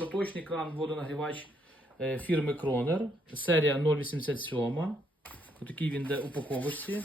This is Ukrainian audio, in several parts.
Проточний кран водонагрівач е, фірми Кронер. Серія 087. Отакий він де упаковочці.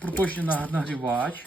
Проточний нагрівач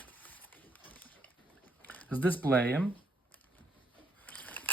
з дисплеєм.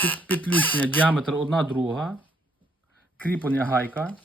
Під- Підключення діаметр 1 друга. Кріплення гайка.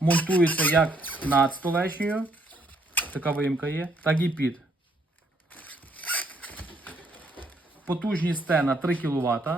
Монтується як над столешньою. Така виїмка є, так і під. Потужність стена 3 кВт.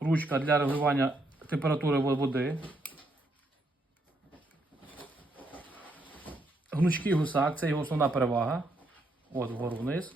Ручка для регулювання температури води. Гнучкий гусак це його основна перевага. От вгору вниз.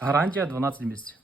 Гарантія 12 місяців.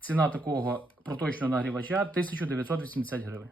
Ціна такого проточного нагрівача 1980 гривень.